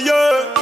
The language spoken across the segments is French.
yeah.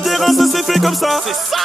terrain, fait comme ça.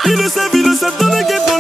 Il le savent, il le savent dans la game.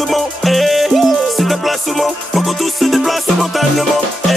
déplacement, hey, c'est déplacement, faut qu'on tous se déplace mentalement. Eh.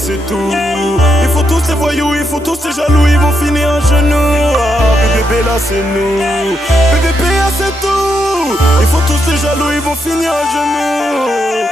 c'est tout. Il faut tous ces voyous, il faut tous ces jaloux, ils vont finir à genoux. Ah, bébé, là c'est nous. Bébé, c'est tout. Il faut tous ces jaloux, ils vont finir à genoux.